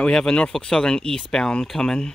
Alright, we have a Norfolk Southern eastbound coming.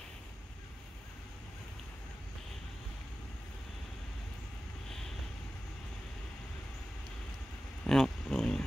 I don't really...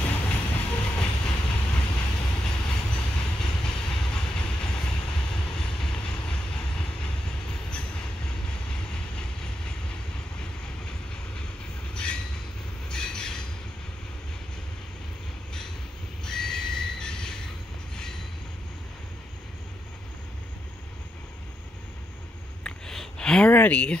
Alrighty.